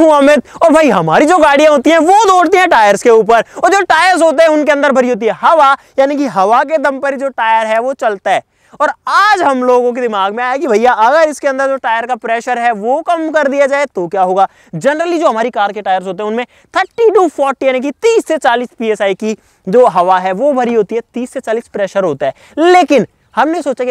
हूँ अमित। और भाई, हमारी जो गाड़ियाँ होती हैं, वो दौड़ती हैं टायर्स के ऊपर। और जो टायर्स होते हैं, उनके अंदर भरी होती है हवा। यानी कि हवा के दम पर जो टायर है, वो चलता है। और आज हम लोगों के दिमाग में आया कि भैया, अगर इसके अंदर जो टायर का प्रेशर है, वो कम कर दिया जाए तो क्या होगा? जनरली जो हमारी कार के टायर्स होते हैं, उनमें 30 टू 40 यानी कि 30 से 40 पीएसआई की जो हवा है, वो भरी होती है। 30 से 40 प्रेशर होता है। लेकिन हमने सोचा कि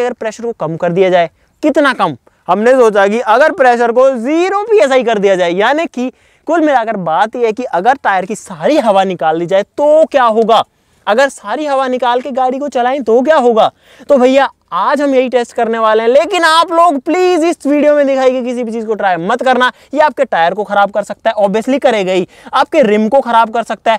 अगर प्रेशर को कम कर दिया जाए, कितना कम? हमने सोचा कि अगर प्रेशर को ज़ीरो पीएसआई कर दिया जाए, यानी कि कुल मिलाकर बात यह है कि अगर टायर की सारी हवा निकाल दी जाए तो क्या होगा? अगर सारी हवा निकाल के गाड़ी को चलाएँ तो क्या होगा? तो भैया आज हम यही टेस्ट करने वाले हैं, लेकिन आप लोग प्लीज़ इस वीडियो में दिखाई गई किसी भी चीज़ को ट्राई मत करना। ये आपके टायर को खराब कर सकता है ऑब्वियसली करेगा ही आपके रिम को खराब कर सकता है,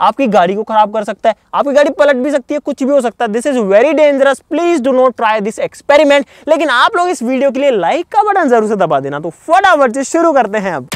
आपकी गाड़ी को खराब कर सकता है, आपकी गाड़ी पलट भी सकती है, कुछ भी हो सकता है। This is very dangerous please do not try this experiment लेकिन आप लोग इस वीडियो के लिए लाइक का बटन ज़रूर से दबा देना। तो फटाफट से शुरू करते हैं अब।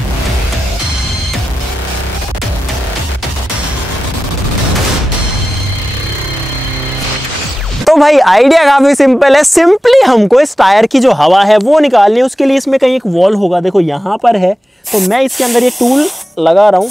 तो भाई आइडिया काफ़ी सिंपल है। सिंपली हमको इस टायर की जो हवा है, वो निकालनी है। उसके लिए इसमें कहीं एक वॉल होगा। देखो, यहाँ पर है। तो मैं इसके अंदर ये टूल लगा रहा हूँ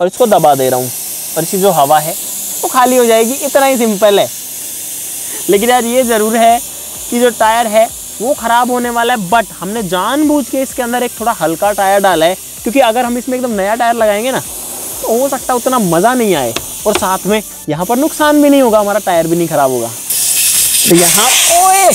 और इसको दबा दे रहा हूँ। और इसकी जो हवा है, वो खाली हो जाएगी। इतना ही सिंपल है। लेकिन यार, ये ज़रूर है कि जो टायर है, वो ख़राब होने वाला है। बट हमने जानबूझ के इसके अंदर एक थोड़ा हल्का टायर डाला है। क्योंकि अगर हम इसमें एकदम नया टायर लगाएँगे ना तो हो सकता है उतना मज़ा नहीं आए। और साथ में यहाँ पर नुकसान भी नहीं होगा। हमारा टायर भी नहीं ख़राब होगा। तो यहाँ ओए!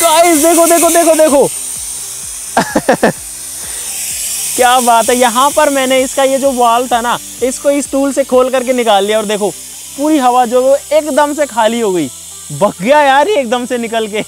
गाइस देखो देखो देखो देखो। क्या बात है? यहाँ पर मैंने इसका ये जो वाल था ना, इसको इस टूल से खोल करके निकाल लिया और देखो, पूरी हवा जो एकदम से खाली हो गई। बक गया यार ये एकदम से निकल के।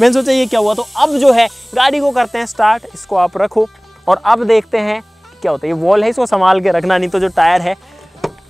मैंने सोचा ये क्या हुआ? तो अब जो है, गाड़ी को करते हैं स्टार्ट इसको आप रखो और अब देखते हैं क्या होता है। ये वॉल है, इसको संभाल के रखना, नहीं तो जो टायर है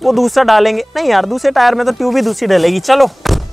वो दूसरा डालेंगे। नहीं यार, दूसरे टायर में तो ट्यूब ही दूसरी डलेगी। चलो,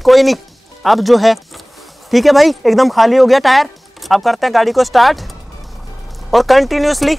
कोई नहीं। अब जो है, ठीक है भाई? एकदम खाली हो गया टायर। अब करते हैं गाड़ी को स्टार्ट और कंटिन्यूसली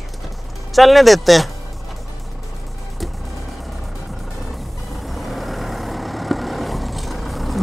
चलने देते हैं।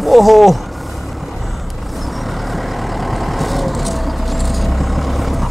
ओहो।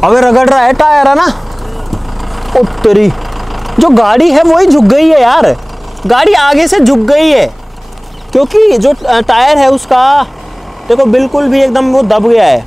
अबे रगड़ रहा है टायर, है ना? ओ तेरी। जो गाड़ी है, वही झुक गई है यार। गाड़ी आगे से झुक गई है, क्योंकि जो टायर है उसका, देखो बिल्कुल भी एकदम वो दब गया है।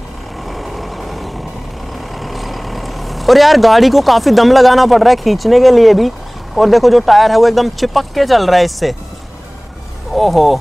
और यार गाड़ी को काफ़ी दम लगाना पड़ रहा है खींचने के लिए भी, और देखो जो टायर है वो एकदम चिपक के चल रहा है इससे। ओहो।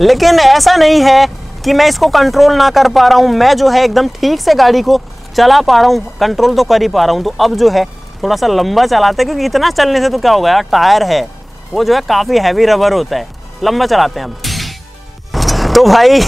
लेकिन ऐसा नहीं है कि मैं इसको कंट्रोल ना कर पा रहा हूँ, मैं जो है एकदम ठीक से गाड़ी को चला पा रहा हूँ कंट्रोल तो कर ही पा रहा हूँ। तो अब जो है थोड़ा सा लंबा चलाते हैं, क्योंकि इतना चलने से तो क्या होगा यार, टायर है, वो जो है काफ़ी हैवी रबर होता है। लंबा चलाते हैं अब तो भाई,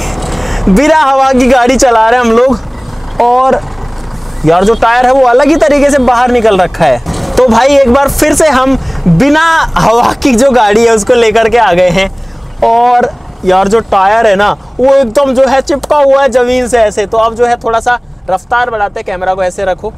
बिना हवा की गाड़ी चला रहे हैं हम लोग, और यार जो टायर है वो अलग ही तरीके से बाहर निकल रखा है। तो भाई, एक बार फिर से हम बिना हवा की जो गाड़ी है, उसको लेकर के आ गए हैं। और यार जो टायर है ना, वो एकदम जो है चिपका हुआ है ज़मीन से ऐसे। तो अब जो है थोड़ा सा रफ्तार बढ़ाते कैमरा को ऐसे रखो।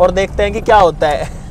और देखते हैं कि क्या होता है।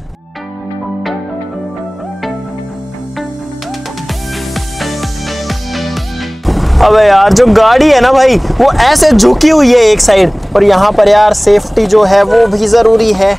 अबे यार, जो गाड़ी है ना भाई, वो ऐसे झुकी हुई है एक साइड और यहाँ पर यार सेफ्टी जो है, वो भी ज़रूरी है।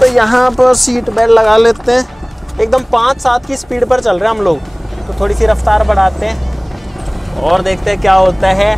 तो यहाँ पर सीट बेल्ट लगा लेते हैं। एकदम पाँच सात की स्पीड पर चल रहे हैं हम लोग। तो थोड़ी सी रफ्तार बढ़ाते हैं। और देखते हैं क्या होता है।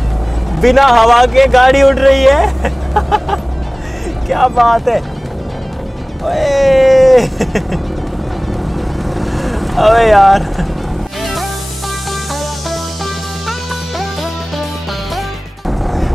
बिना हवा के गाड़ी उड़ रही है। क्या बात है। अबे यार।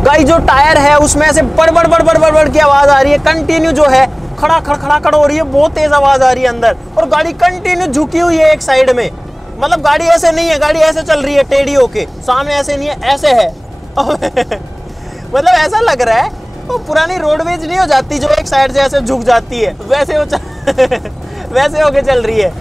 गाई जो टायर है, उसमें ऐसे बड़ बड़ बड़ बड़ बड़ बड़ की आवाज़ आ रही है। कंटिन्यू जो है, खड़ा खड़ खड़ा खड़ हो रही है। बहुत तेज आवाज़ आ रही है अंदर। और गाड़ी कंटिन्यू झुकी हुई है एक साइड में। मतलब गाड़ी ऐसे नहीं है, गाड़ी ऐसे चल रही है टेढ़ी होके। सामने ऐसे नहीं है, ऐसे है। मतलब ऐसा लग रहा है वो पुरानी रोडवेज़ नहीं हो जाती जो एक साइड से ऐसे झुक जाती है। वैसे वो वैसे होके चल रही है।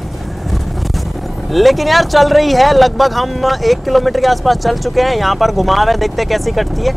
लेकिन यार चल रही है, लगभग हम एक किलोमीटर के आसपास चल चुके हैं। यहाँ पर घुमाव है, देखते कैसी कटती है।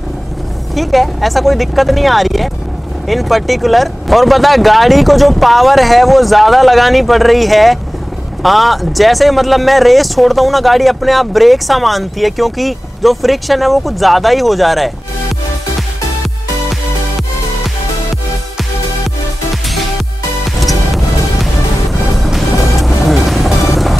ठीक है, ऐसा कोई दिक्कत नहीं आ रही है इन पर्टिकुलर और पता है, गाड़ी को जो पावर है, वो ज़्यादा लगानी पड़ रही है। हाँ जैसे मतलब मैं रेस छोड़ता हूँ ना, गाड़ी अपने आप ब्रेक सा मानती है, क्योंकि जो फ्रिक्शन है, वो कुछ ज़्यादा ही हो जा रहा है।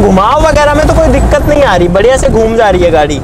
घुमाव वगैरह में तो कोई दिक्कत नहीं आ रही, बढ़िया से घूम जा रही है गाड़ी।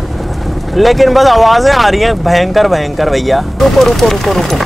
लेकिन बस आवाज़ें आ रही हैं, भयंकर भयंकर भैया। रुको रुको रुको रुको।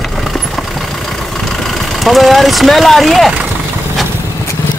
अबे यार स्मेल आ रही है?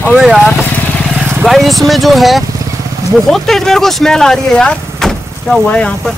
अबे यार गाइस इसमें जो है, बहुत तेज मेरे को स्मेल आ रही है यार। क्या हुआ है यहाँ पर?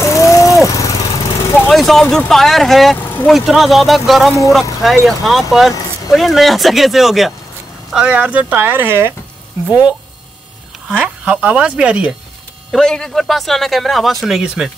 ओ भाई साहब, जो टायर है, वो इतना ज़्यादा गर्म हो रखा है यहाँ पर। और ये नया सा कैसे हो गया? अब यार, जो टायर है वो है? आवाज़ भी आ रही है। एक बार एक, बार पास लाना कैमरा आवाज़ सुनेगी इसमें।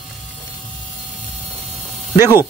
देखो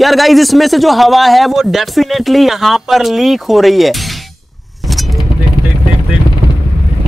यार गाइस इसमें से जो हवा है वो डेफिनेटली यहाँ पर लीक हो रही है। देख देख देख देख।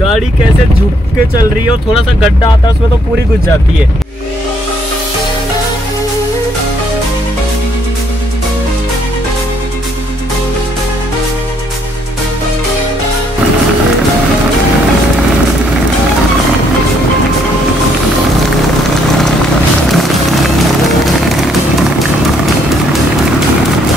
गाड़ी कैसे झुक के चल रही है और थोड़ा सा गड्ढा आता है उसमें तो पूरी घुस जाती है।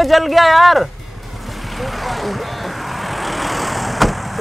अबे जल गया यार।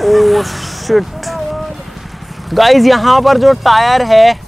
ओ शिट गाइस यहाँ पर जो टायर है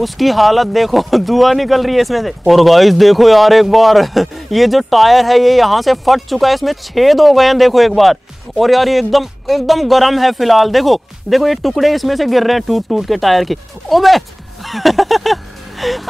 उसकी हालत देखो धुआँ निकल रही है इसमें से। और गाइस देखो यार एक बार। ये जो टायर है ये यहाँ से फट चुका है इसमें छेद हो गए हैं देखो एक बार। और यार ये एकदम एकदम गर्म है फ़िलहाल देखो। देखो ये टुकड़े इसमें से गिर रहे हैं टूट टूट के टायर के। ओबे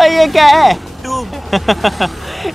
ये क्या है? ट्यूब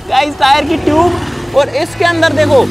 गाइस टायर की ट्यूब और इसके अंदर देखो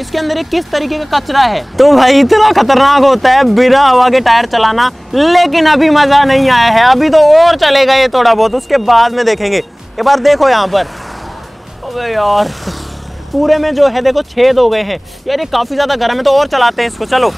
इसके अंदर एक किस तरीके का कचरा है? तो भाई इतना खतरनाक होता है बिना हवा के टायर चलाना लेकिन अभी मज़ा नहीं आया है। अभी तो और चलेगा ये थोड़ा बहुत उसके बाद में देखेंगे। एक बार देखो यहाँ पर। अबे यार पूरे में जो है देखो छेद हो गए हैं। यार ये काफ़ी ज़्यादा गर्म है तो और चलाते हैं इसको चलो।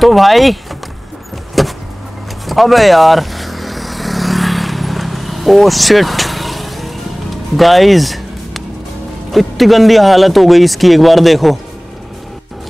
तो भाई, अबे यार। ओ शिट गाइस इतनी गंदी हालत हो गई इसकी, एक बार देखो।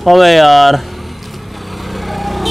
अबे यार।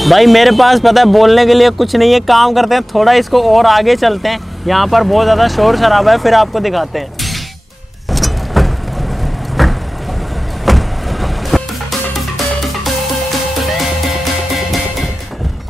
भाई, मेरे पास पता है, बोलने के लिए कुछ नहीं है, काम करते हैं, थोड़ा इसको और आगे चलते हैं। यहाँ पर बहुत ज़्यादा शोर शराबा है, फिर आपको दिखाते हैं।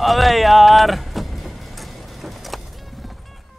अबे यार।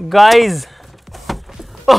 गाइस ओ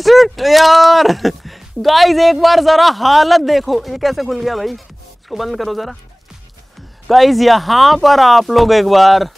शिट यार। गाइस एक बार जरा हालत देखो। ये कैसे खुल गया भाई? इसको बंद करो जरा। गाइस यहाँ पर आप लोग एक बार।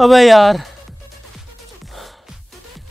अबे यार।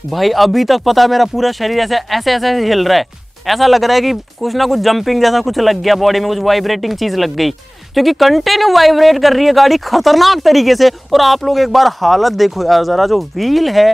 भाई अभी तक पता है मेरा पूरा शरीर ऐसे ऐसे ऐसे हिल रहा है। ऐसा लग रहा है कि कुछ ना कुछ जंपिंग जैसा कुछ लग गया बॉडी में, कुछ वाइब्रेटिंग चीज़ लग गई। क्योंकि कंटिन्यू वाइब्रेट कर रही है गाड़ी खतरनाक तरीके से। और आप लोग एक बार हालत देखो यार जरा, जो व्हील है,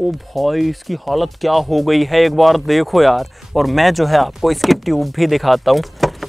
ओ भाई, इसकी हालत क्या हो गई है एक बार देखो यार। और मैं जो है आपको इसकी ट्यूब भी दिखाता हूँ।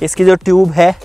इसकी जो ट्यूब है,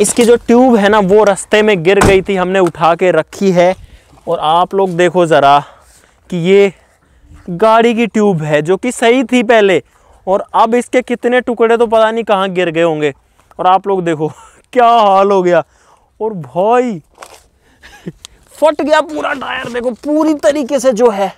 इसकी जो ट्यूब है ना, वो रास्ते में गिर गई थी, हमने उठा के रखी है। और आप लोग देखो ज़रा कि ये गाड़ी की ट्यूब है, जो कि सही थी पहले। और अब इसके कितने टुकड़े तो पता नहीं कहाँ गिर गए होंगे। और आप लोग देखो, क्या हाल हो गया। और भाई, फट गया पूरा टायर। देखो, पूरी तरीके से जो है,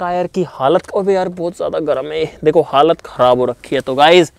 टायर की हालत अबे यार, बहुत ज़्यादा गर्म है। देखो, हालत ख़राब हो रखी है तो गाइज़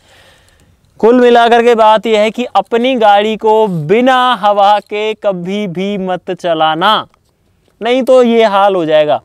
कुल मिलाकर के बात यह है कि अपनी गाड़ी को बिना हवा के कभी भी मत चलाना। नहीं तो ये हाल हो जाएगा।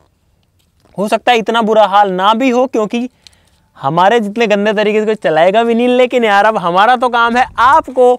हो सकता है इतना बुरा हाल ना भी हो क्योंकि हमारे जितने गंदे तरीके से कोई चलाएगा भी नहीं लेकिन यार अब हमारा तो काम है आपको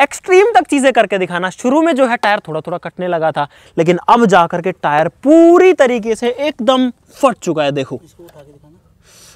एक्सट्रीम तक चीज़ें करके दिखाना। शुरू में जो है टायर थोड़ा थोड़ा कटने लगा था लेकिन अब जा करके टायर पूरी तरीके से एकदम फट चुका है देखो।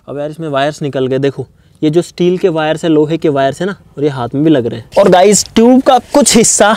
अब यार इसमें वायर्स निकल गए देखो। ये जो स्टील के वायर्स है लोहे के वायर्स है ना और ये हाथ में भी लग रहे हैं। और गाइस ट्यूब का कुछ हिस्सा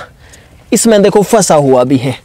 इसमें देखो फंसा हुआ भी है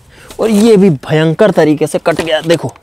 और ये भी भयंकर तरीके से कट गया देखो।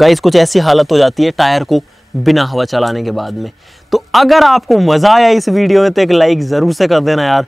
गाइस कुछ ऐसी हालत हो जाती है टायर को बिना हवा चलाने के बाद में। तो अगर आपको मज़ा आया इस वीडियो में तो एक लाइक ज़रूर से कर देना यार।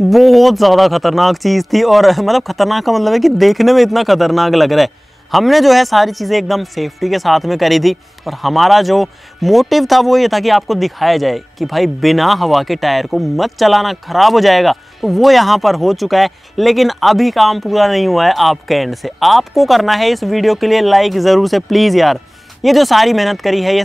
बहुत ज़्यादा खतरनाक चीज़ थी और मतलब खतरनाक का मतलब है कि देखने में इतना खतरनाक लग रहा है। हमने जो है सारी चीज़ें एकदम सेफ्टी के साथ में करी थी और हमारा जो मोटिव था वो ये था कि आपको दिखाया जाए कि भाई बिना हवा के टायर को मत चलाना, ख़राब हो जाएगा। तो वो यहाँ पर हो चुका है, लेकिन अभी काम पूरा नहीं हुआ है आपके एंड से। आपको करना है इस वीडियो के लिए लाइक ज़रूर से प्लीज़ यार। ये जो सारी मेहनत करी है, ये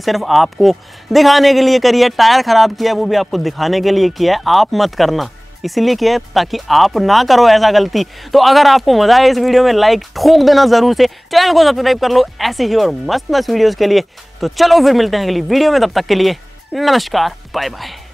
सिर्फ़ आपको दिखाने के लिए करी है, टायर ख़राब किया है, वो भी आपको दिखाने के लिए किया है। आप मत करना। इसीलिए किया है ताकि आप ना करो ऐसा गलती। तो अगर आपको मज़ा आए इस वीडियो में लाइक ठोक देना ज़रूर से। चैनल को सब्सक्राइब कर लो ऐसे ही और मस्त मस्त वीडियोज़ के लिए। तो चलो फिर मिलते हैं अगली वीडियो में, तब तक के लिए नमस्कार बाय बाय